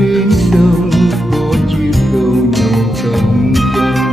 đến đâu có chim câu nhau cầm cầm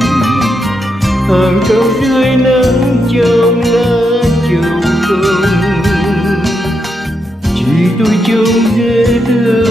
hàng câu dưới nắng trong lá chiều không. Chỉ tôi trông dễ thương.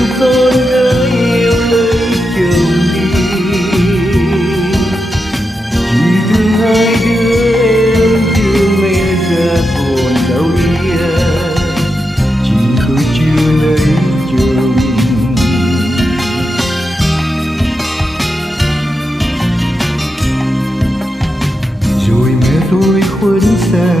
Tôi khuất xa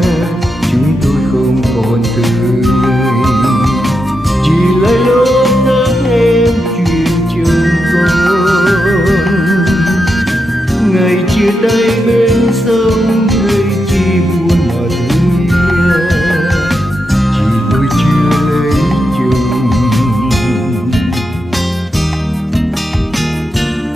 chúng tôi không còn từ người. Chỉ lấy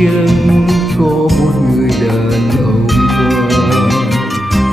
chân có một người đàn ông qua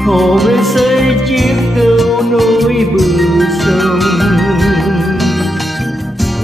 họ về xây chiếc cầu nối bờ sông.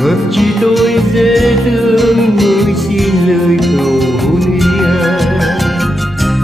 Gặp chỉ tôi dễ thương, mới xin lời cầu hôn ia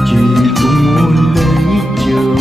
chỉ cũng muốn lấy chồng.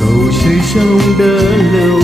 Cầu xây sông đã lâu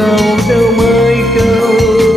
hàng đâu mai cao,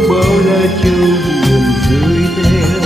bao la châu buồn rơi theo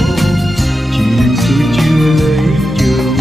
chỉ tôi chưa lấy chồng.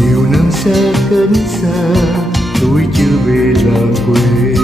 Nhiều năm xa cấn xa, tôi chưa về làng quê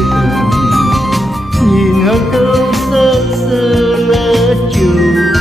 nhìn hàng câu xa xa, lá chiều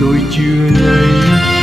tôi chưa lấy